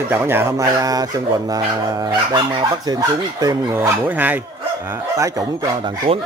xin chào cả nhà hôm nay à, sơn Xuân Quỳnh à, đem à, vaccine xuống tiêm ngừa mũi 2 à, tái chủng cho đàn cuốn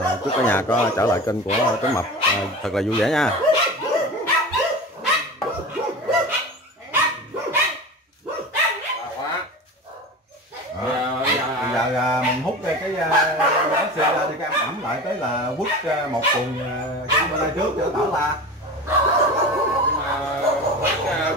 à, chúc cả nhà có trở lại kênh của Tuấn Mập. À, thật là vui vẻ nha. Bây giờ mình hút cái cái vaccine ra thì các em ẩm lại tới là quất một tuần à, bên đây trước cho tỏ la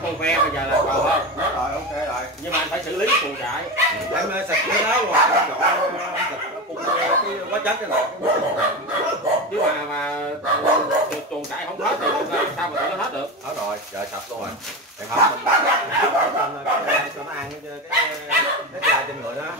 con ve bây giờ là còn không Nhớ rồi ok rồi nhưng mà anh phải xử lý chuồng trại. Em sạch cái đó rồi. Sạch cùng cái quá chất cái này chứ mà mà chuồng- trại không hết thì sao mà tự nó hết được? Đó rồi giờ sạch luôn rồi. Em hấp mình cho, nó ăn cái cái da trên người đó.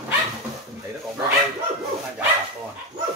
Thì nó còn bô bê nó giờ sạch luôn rồi.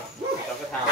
Cho cái thao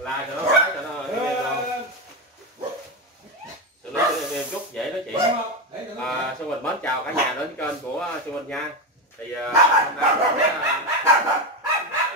la cho nó phải cho nó xử lý cho em chút dễ nói chuyện à, Xuân Bình mến chào cả nhà đến kênh của Xuân Bình nha. Thì à, hôm nay mình sẽ à,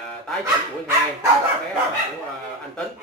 à, tái chỉnh buổi hai cho bé của à, anh Tính.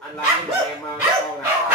Anh Lan với em à, cái con nào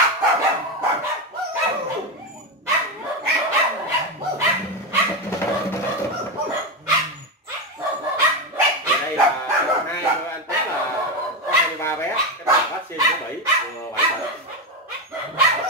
đây là hai anh Tính là có 23 bé cái là vaccine của Mỹ vừa bảy bệnh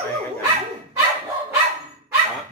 đây cả nhà đó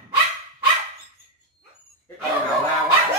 cái con nào lao á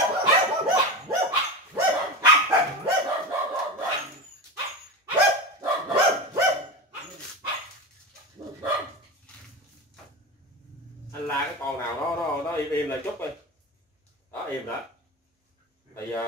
anh la cái con nào nó nó nó im im lại chút đi đó im đó thì uh,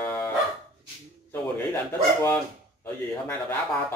Xuân Quỳnh nghĩ là anh tính cũng quên tại vì hôm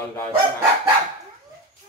nay là tuần rồi nhưng mà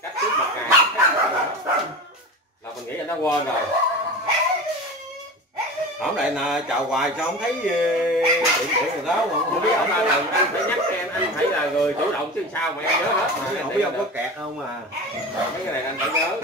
cách trước một ngày là mình nghĩ anh đã quên rồi. Không lại là chào hoài sao không thấy điện điện rồi đó tôi không biết ổng là là anh phải nhắc em anh phải là người chủ động chứ sao mà em nhớ hết. Mà không biết ông có kẹt không à mấy cái này anh phải nhớ.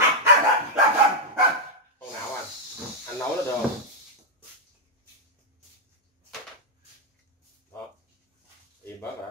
Con nào anh? Anh nói nó được đó im bớt rồi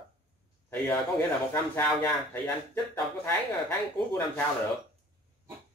thì ờ, có nghĩa là một năm sau nha thì anh chích trong cái tháng ờ, tháng cuối của năm sau là được.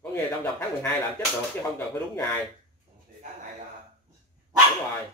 Có nghĩa là trong vòng tháng 12 là anh chích được chứ không cần phải đúng ngày. Thì cái này là đúng rồi.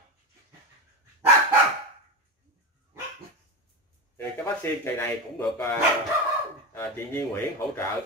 Thì cái vaccine kỳ này cũng được à, à, chị Nhi Nguyễn hỗ trợ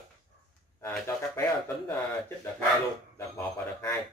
à, cho các bé tính à, chích đợt 2 luôn đợt 1 và đợt 2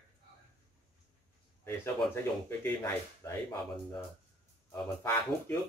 thì Sơ Bình sẽ dùng cây kim này để mà mình à, rồi mình pha thuốc trước.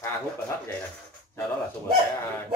Pha thuốc là hết như vậy này sau đó là xong mình sẽ à,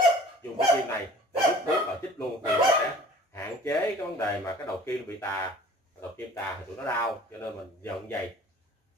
dùng cái kim này để rút thuốc và chích luôn thì nó sẽ hạn chế cái vấn đề mà cái đầu kim bị tà. Đầu kim tà thì tụi nó đau cho nên mình dần dày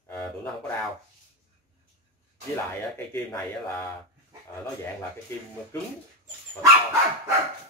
à, tụi nó không có đau. Với lại cây kim này là à, nó dạng là cái kim cứng và to.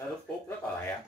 Nó rút thuốc rất là lẹ.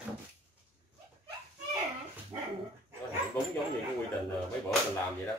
Nó hiện đúng giống như cái quy trình ờ, mấy bữa mình làm vậy đó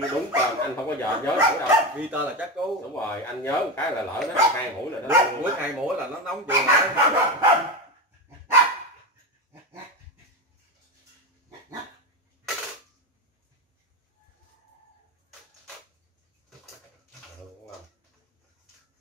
đúng tên anh không có giờ nhớ nổi đâu. Ghi tên là chắc cứu đúng rồi anh nhớ một cái là lỡ nó hai mũi là nó mũi hai mũi là nó nóng Ừ, đúng không?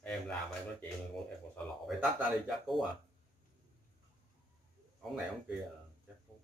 em làm em nói chuyện em còn sợ lộ phải tách ra đi chắc cứu à. Ống này ống kia là chắc cứu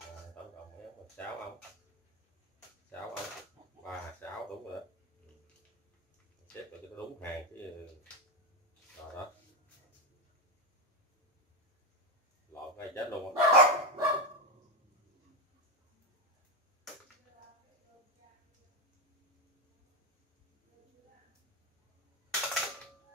À, tổng cộng mấy ống? sáu ống sáu ống ba sáu đúng rồi đó. Ừ. Xếp vào cho nó đúng hàng chứ, rồi đó. Lộn ngay chết luôn á.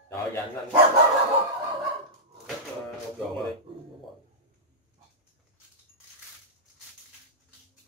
Trời, dành anh anh Rất, ờ, đúng rồi đi đúng rồi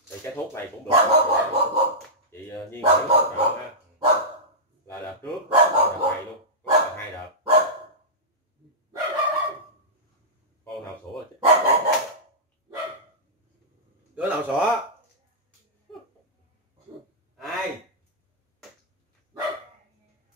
thì cái thuốc này cũng được chị ờ, nhiên Nguyễn hỗ trợ ha là đợt trước đợt này luôn có là hai đợt con nào sủa là chích đứa nào xỏ ai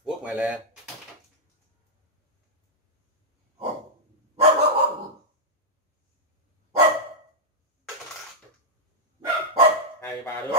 quất mày lên hai ba đứa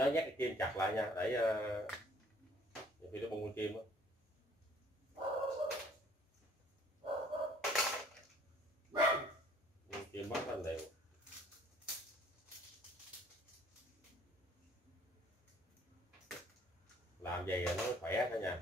nhớ nhắc cái kim chặt lại nha để uh, khi nó bung con kim á. Kim mất lên đều làm vậy nó khỏe cả nhà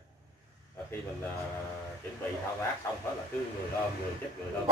và khi mình uh, chuẩn bị thao tác xong hết là cứ người lên người chết người lên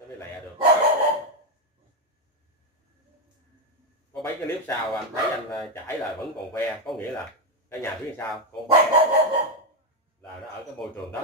nó mới lẹ được mấy cái clip sau anh thấy anh à, chải là vẫn còn ve có nghĩa là cái nhà phía sau con ve là nó ở cái môi trường đó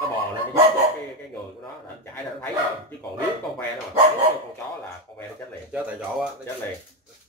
nó bò lên nó cái cái người của nó là anh chải là nó thấy thôi chứ còn nếu con ve nó mà nếu con chó là con ve nó chết liền. Chết tại chỗ á. Chết liền.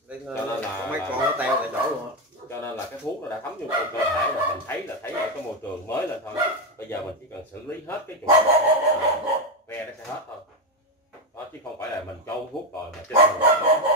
Cho nên là mấy con nó teo tại chỗ luôn cho nên là cái thuốc nó đã thấm vô cơ thể là mình thấy là thấy ở cái môi trường mới lên thôi. Bây giờ mình chỉ cần xử lý hết cái chuột ve nó sẽ hết thôi. Đó chứ không phải là mình cho thuốc rồi mà trên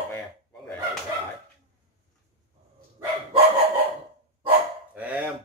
ve vấn đề không phải em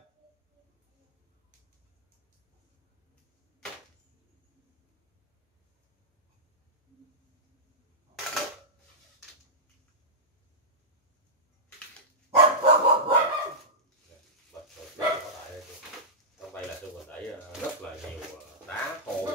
trong đây là tôi mình để ờ, rất là nhiều ờ, đá khô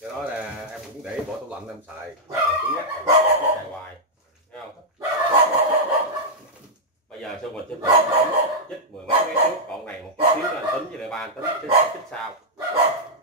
cái đó là em cũng để bỏ tủ lạnh em xài cứng nhắc xài hoài thấy không bây giờ xong mình chích chích mười mấy cái trước còn này một chút xíu là anh tính với lại ba anh tính chích, chích sau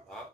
đó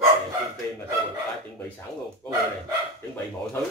thì kim tim là tôi mình đã chuẩn bị sẵn luôn có người này chuẩn bị mọi thứ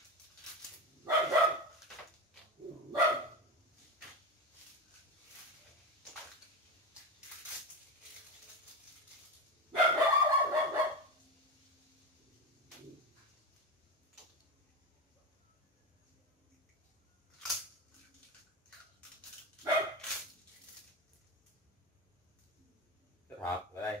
kết hợp ở đây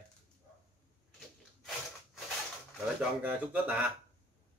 rồi nó cho ăn xúc tích nè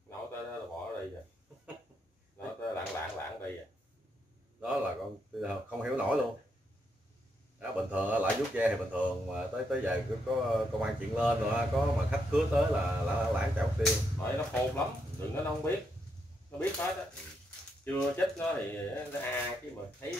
nói tới là bỏ đây rồi. Nói tới lạng lạng lạng đây rồi. Đó là con không hiểu nổi luôn. Đó, bình thường lại rút ve thì bình thường mà tới tới giờ có, có công an chuyện lên rồi có mà khách cứa tới là lãng lãng chảo tiêu. Hỏi nó khôn lắm đừng nó không biết. Nó biết hết á. Chưa chết nó thì nó a cái mà thấy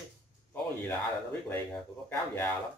có gì lạ là nó biết liền à tụi có cáo già lắm.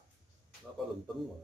Nó có linh tính mà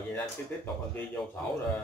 rồi vậy anh cứ tiếp tục anh ghi vô sổ rồi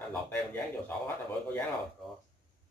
anh lọc tem anh dán vô sổ hết rồi bữa có dán Có.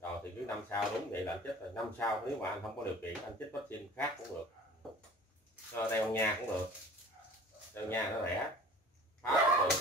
rồi. Thì cứ năm sau đúng vậy là anh chích rồi. Năm sau nếu mà anh không có điều kiện anh chích vaccine khác cũng được. Rồi đeo nha cũng được. Đeo nha nó rẻ pháp cũng được.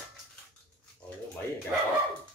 Còn nếu mỹ thì càng tốt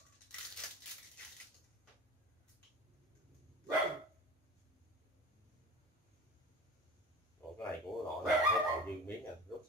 còn cái này của nọ là thấy còn dư miếng anh rút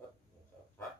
ít phát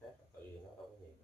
xét tự nhiên nó đâu có nhiều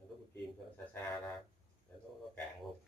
anh rút cái kim cho nó xa ra để nó, nó cạn luôn.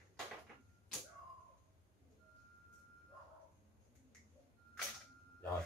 Rồi.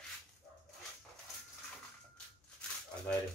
Anh về đi.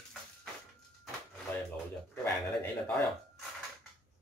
Anh về em lụi cho cái bàn này nó nhảy lên tới không?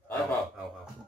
Tới không không? không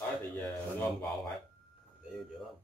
tới thì uh, gom gọn lại. để vô giữa.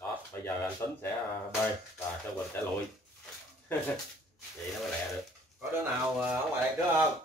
Đó bây giờ anh tính sẽ ờ, bê và cho mình sẽ lụi vậy nó mới lẹ được có đứa nào ờ, ở ngoài đây trước không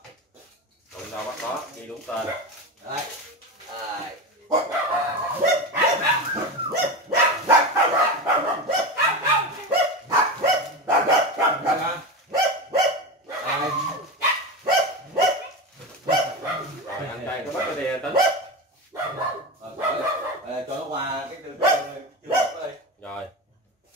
đụng đâu bắt đó ghi đấy.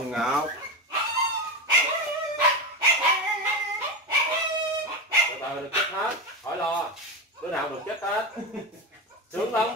không ngọc từ từ được chết hết. Khỏi lo. Đứa nào được chết hết. Sướng lắm.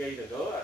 ghi từ đứa rồi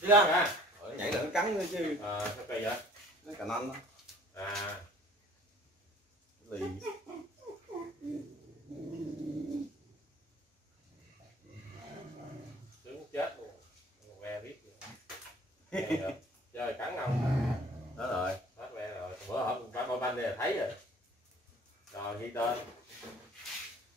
đi ra nè nhảy là cắn nữa chứ. Ờ à, sao kỳ vậy? Nó cà anh đó.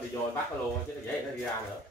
đi vô bắt nó luôn chứ nó dễ nó đi ra nữa.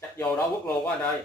Chắc vô đó quất luôn quá anh ơi.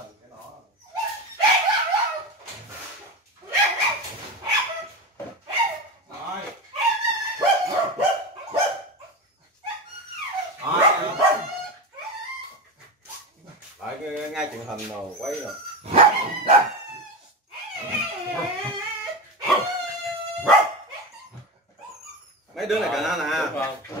Không?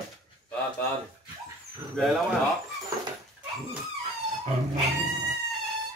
tên tên ghê lắm đó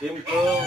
kim cương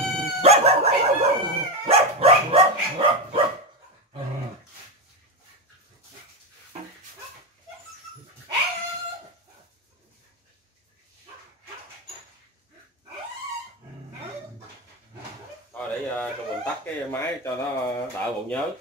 thôi để uh, cho mình tắt cái máy cho nó đỡ bộ nhớ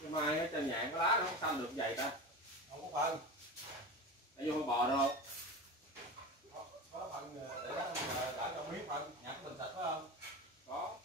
cái mai ở trên nhạn cái lá nó không xanh được vậy ta không có phân ở vô con bò đâu có phân để đó đã cho miếng phân nhặt bình sạch phải không có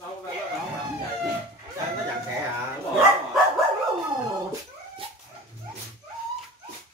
đâu đây nó không làm vậy Cái nó dặn xẹ à đúng rồi đúng rồi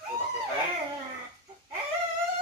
Tôi bật cái phá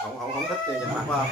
không không không thích thì nhìn mặt không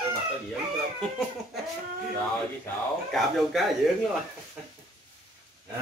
tôi mặt cái gì ứng lắm rồi cái sổ cá cái dị ứng lắm nè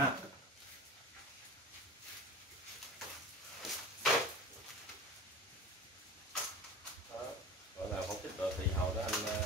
gọi là không chích được thì hồi đó anh ờ,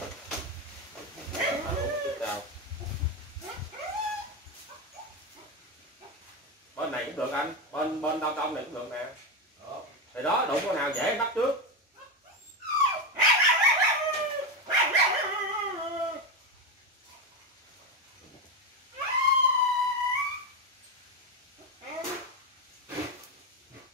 anh không chích đâu bên này cũng được anh bên bên đông đông này cũng được nè Đó. thì đó đụng con nào dễ em bắt trước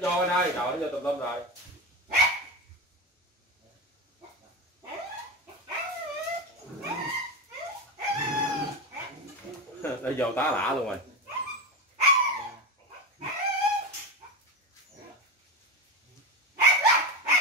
nó vô ở đây rồi nó tùm lum rồi đây vô tá lả luôn rồi.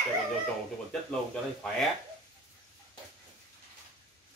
Cho mình vô chuồng cho mình chích luôn cho nó khỏe.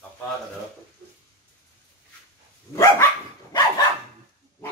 Đọc tên là được.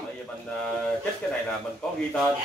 Tại vì mình ờ, uh, chích cái này là mình có ghi tên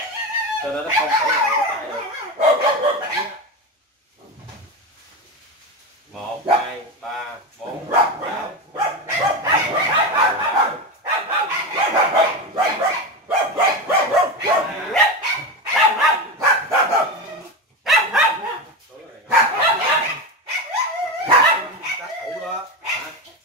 cho nên nó không thể nào nó chạy được một hai ba bốn năm sát thủ đó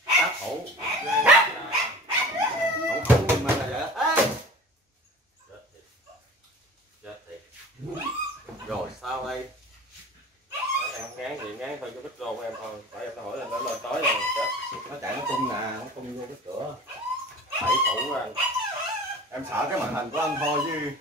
sát thủ không không mình mà là vậy chết thiệt chết thiệt rồi sao đây em không ngán gì ngán thôi cái micro của em thôi, phải em nó hỏi lên nó lên tới rồi nó chạy, nó tung nè, nó tung vô cái cửa. Bảy thủ anh em sợ cái màn hình của anh thôi chứ.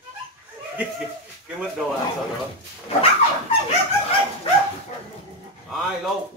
Cái micro là anh sợ nữa ai luôn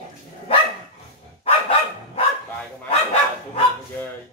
bài cái máy của anh xuống nó ghê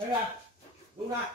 Đây ra luôn ra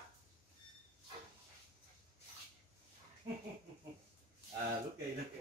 à lúc kỳ lúc kỳ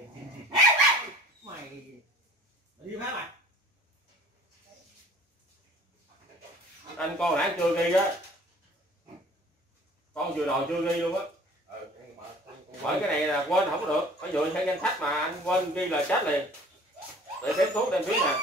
mày mày đi phát mày anh con nãy chưa ghi á con vừa rồi chưa ghi luôn á. Ờ bởi cái này là quên không có được. Phải dựa theo danh sách mà anh quên ghi là chết liền. Để đếm thuốc đem biết nè.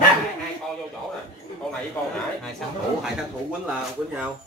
Hai hai con vô chỗ nè. Con này với con nãy. Hai sát thủ hai sát thủ quýnh là quýnh nhau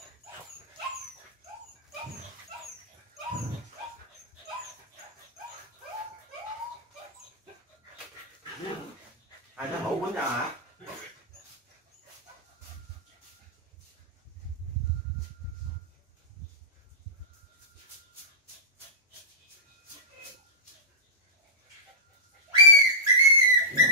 혼자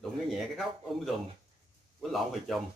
đụng cái nhẹ cái khóc ôm dùm quấn lộn phải chồng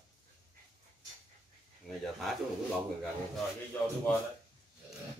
bây giờ thả xuống mũi lộn gần gần rồi cái vô đứa bên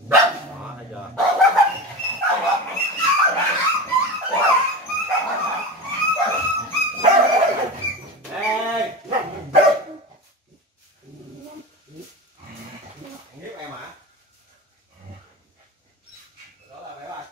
đó đó thấy chưa Ê! Hiếp em hả? Đó là bé ơi.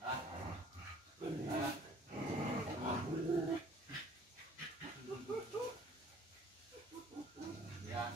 Đó. Đó. Dạ.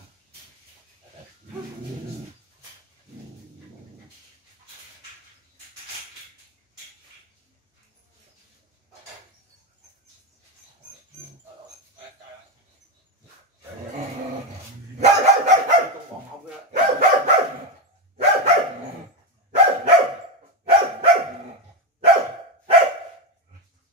Con bò không đó.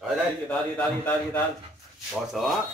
Rồi đây, đi tên đi tên đi. Tên bò sữa.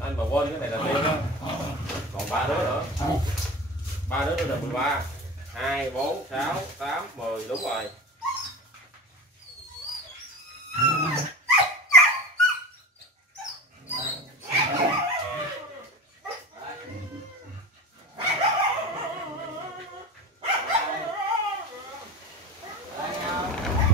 anh mà quên cái này là tiêu đó còn ba đứa nữa. Ba đứa nữa là 13 hai bốn sáu tám mười. Đúng rồi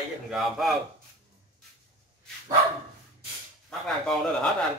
Một tay với thằng gòm phải không? Bắt ra con đó là hết anh.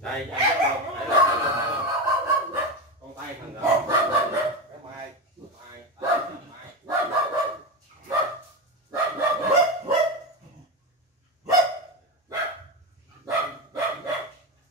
đây, anh bắt đầu đây là, đây là, đây là. con tay thằng đó cái mai mai tay mai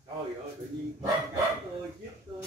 Trời ơi, tự nhiên cắn tôi, giết tôi.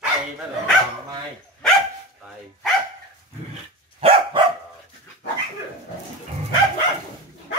tay mới là còn mai tay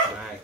mai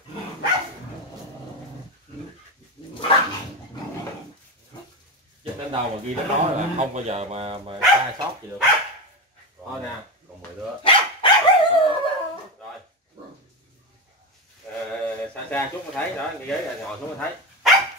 chết đến đâu mà ghi đến đó là không bao giờ mà mà sai sót gì được. Thôi nè. Còn 10 đứa rồi. Ờ, xa xa chút mới thấy đó cái ghế là ngồi xuống mới thấy.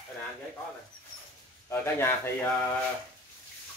Đây nè ghế có nè. Rồi cả nhà thì ờ,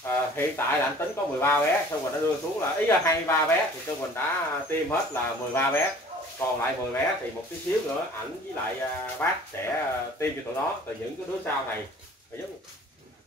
ờ, hiện tại là anh tính có 13 bé xong rồi nó đưa xuống là ý là 23 bé thì tôi mình đã tiêm hết là 13 bé còn lại 10 bé thì một tí xíu nữa ảnh với lại à, bác sẽ à, tiêm cho tụi nó từ những cái đứa sau này. Giống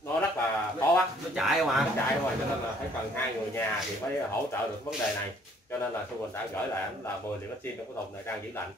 nó rất là khó quá nó chạy mà. Nó chạy rồi cho nên là phải cần hai người nhà thì mới hỗ trợ được vấn đề này. Cho nên là tôi mình đã gửi lại ảnh là 10 liều vaccine trong cái thùng này đang giữ lạnh.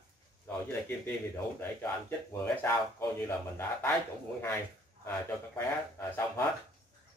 Rồi với lại kim tiêm thì đủ để cho anh chích 10 bé sau coi như là mình đã tái chủng mũi hai à, cho các bé à, xong hết.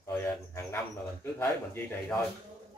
Rồi à, hàng năm là mình cứ thế mình duy trì thôi.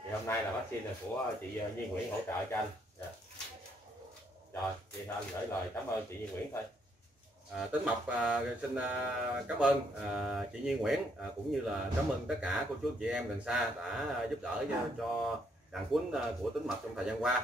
Thì hôm nay là vaccine là của chị à, Nhi Nguyễn hỗ trợ cho anh. Dạ. Rồi thì anh gửi lời cảm ơn chị Nhi Nguyễn thôi. À, Tính Mộc à, xin à, cảm ơn à, chị Nhi Nguyễn à, cũng như là cảm ơn tất cả cô chú anh chị em gần xa đã giúp đỡ cho, cho đàn cuốn à, của Tính Mộc trong thời gian qua.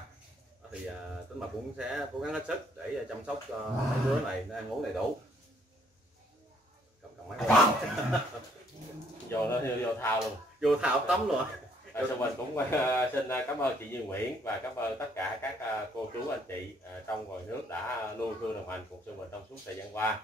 À, thì à, Tính Mộc cũng sẽ cố gắng hết sức để chăm sóc cho mấy đứa này nó ăn uống đầy đủ. Cầm cầm máy. Vô nó vô thao luôn. Vô thao tắm luôn Ờ, rồi mình cũng ờ, xin ờ, cảm ơn chị Như Nguyễn và cảm ơn tất cả các cô chú, anh chị trong ngoài nước đã luôn thương đồng hành cùng Xuân Mình trong suốt thời gian qua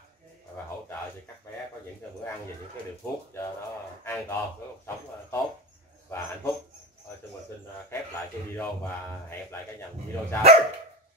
và hỗ trợ cho các bé có những cái bữa ăn và những cái điều thuốc cho nó an toàn, có cuộc sống tốt và hạnh phúc. Thôi Mình xin khép lại cái video và hẹn gặp lại cả nhà video sau.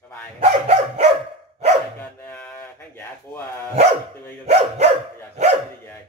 Bye bye. bye kênh khán giả của TV. Bây giờ sẽ đi về.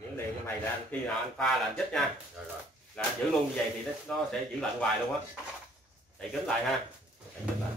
Những điều như này là anh khi nào anh pha là anh chích nha rồi rồi là giữ luôn như vậy thì nó, nó sẽ giữ lạnh hoài luôn á. Đậy kính lại ha. Đậy kính lại.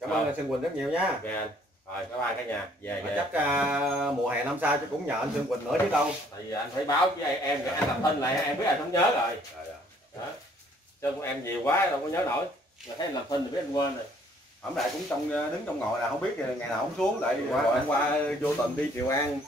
Cảm ơn anh Sơn Quỳnh rất nhiều nha. Ok anh. Rồi bye bye cả nhà. Về về. chắc à, mùa hè năm sau chứ cũng nhờ anh Sơn Quỳnh nữa chứ đâu. Tại vì anh phải báo với em để anh làm thinh lại em biết anh không nhớ rồi. Rồi, rồi. đó. Chân của em nhiều quá đâu có nhớ nổi. Mà thấy anh làm thinh thì biết anh quên rồi. Hôm nay cũng trong đứng trong ngồi là không biết ngày nào không xuống lại qua hôm qua vô tình đi Triệu An.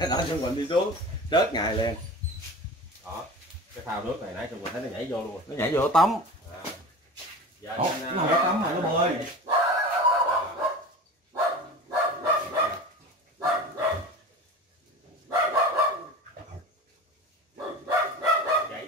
Nói Xuân Quỳnh đi xuống chết ngày liền cái phao nước này nãy tôi thấy nó nhảy vô luôn. Nó nhảy vô tắm à. giờ Ủa, nó không có tắm mà nó bơi Nhảy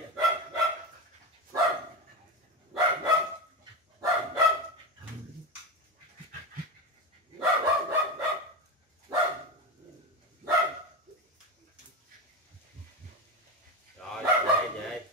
rồi. rồi về về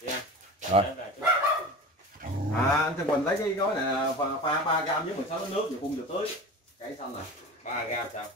Nha. Rồi. Để về. à anh Sơn Quỳnh lấy cái gói này là pha, pha 3 gram với 16 lít nước vừa phun vừa tưới. Cây xanh nè ba gram sao?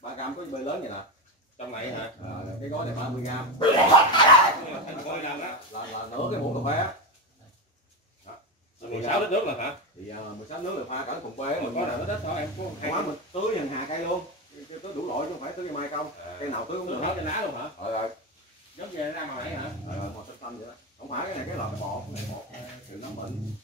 3 gram có bơi lớn vậy nè. Trong này hả? À, cái gói này 30 gram là, là nửa cái muỗng cà phê á. 16 lít nước là hả? Thì uh, 16 nước là pha cả cục bê mình có nó ít thôi em có quá mình tưới hàng hà cây luôn. Tưới đủ loại chứ không phải tưới mai không. Cây nào tưới cũng được. hết trên lá luôn hả? Rồi rồi giống như ra màu nãy hả? Rồi rồi màu xanh xanh vậy đó. Không phải cái này cái loại bột cái này bột đừng nó bệnh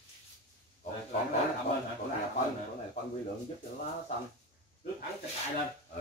còn này hả? còn này phân còn này phân vi lượng giúp cho nó lá xanh. Nước thẳng sẽ chạy lên. Ờ.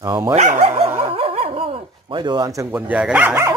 Ờ, mới uh, mới đưa anh Sơn Quỳnh về cả nhà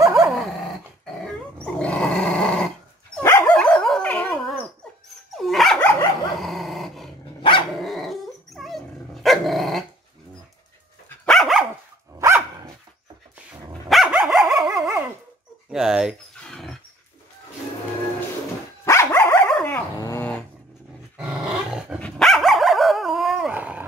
Cái gì? Ừ.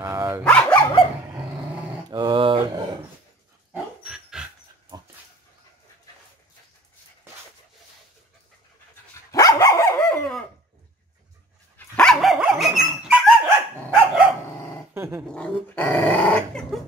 Ờ. Ừ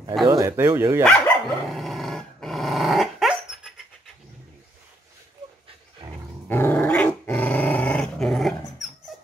hai đứa này tiếu dữ vậy.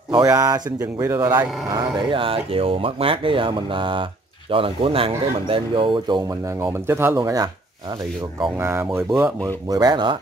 Thôi à, xin dừng video tại đây. À, để à, chiều mát mát cái à, mình à, cho lần cuối năng cái mình đem vô chuồng mình à, ngồi mình chết hết luôn cả nhà. À, thì còn à, 10 bữa 10, 10 bé nữa.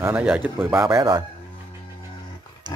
À, nãy giờ chích 13 bé rồi.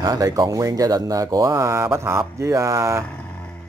À, thì còn nguyên gia đình à, của à, Bách Hợp với à,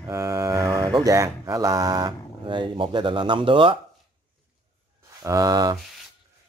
Ờ, à, Gấu Vàng à, là một gia đình là năm đứa. À,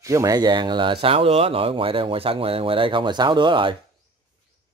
với mẹ vàng là 6 đứa nội ngoài đây ngoài sân ngoài ngoài đây không là 6 đứa rồi.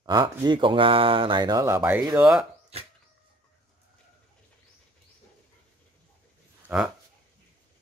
À, với con à, này nữa là 7 đứa. À,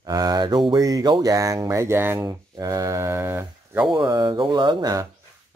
À, ruby gấu vàng mẹ vàng à, gấu gấu lớn nè.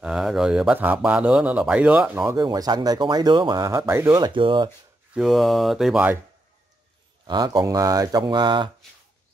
À, rồi bách hợp ba đứa nữa là bảy đứa. Nội cái ngoài sân đây có mấy đứa mà hết bảy đứa là chưa chưa tiêm rồi à, còn à, trong à,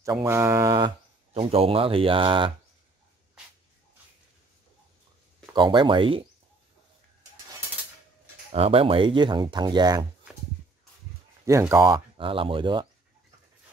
trong à, trong chuồng đó thì à, còn bé Mỹ. À, bé Mỹ với thằng thằng vàng với thằng cò. À, là 10 đứa.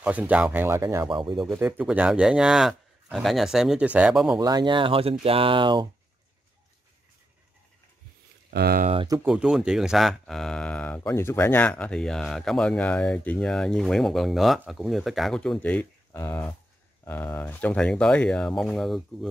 Thôi xin chào hẹn lại cả nhà vào video kế tiếp. Chúc cả nhà dễ nha. À, cả nhà xem nhớ chia sẻ bấm một like nha. Thôi xin chào à, chúc cô chú anh chị gần xa. À, có nhiều sức khỏe nha. À, thì à, cảm ơn à, chị Nhi Nguyễn một lần nữa à, cũng như tất cả cô chú anh chị. À, à, trong thời gian tới thì à, mong à,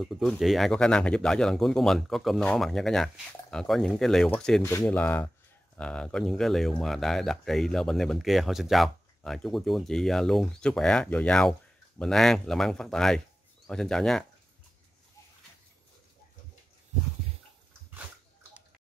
cô chú anh chị ai có khả năng thì giúp đỡ cho lần cuốn của mình. Có cơm no mặt nha cả nhà. À, có những cái liều vaccine cũng như là à, có những cái liều mà đã đặt trị là bệnh này bệnh kia. Thôi xin chào. À, chúc cô chú anh chị luôn sức khỏe dồi dào bình an làm ăn phát tài. Thôi xin chào nha